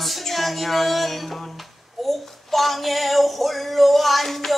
춘향이는 옥방에 홀로 앉아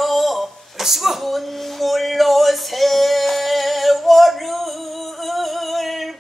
눈물로 세월을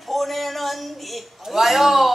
보내는디 와요.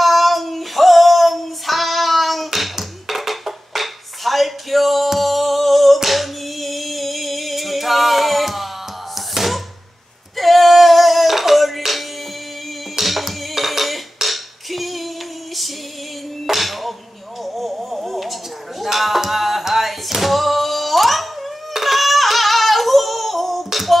Whoa.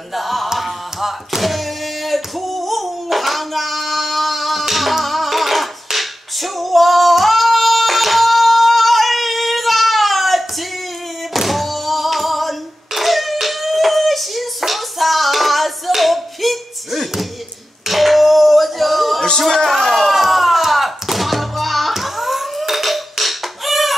난다.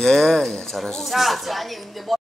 예, 예, 잘하셨습니다. 자, 아니 근데 뭐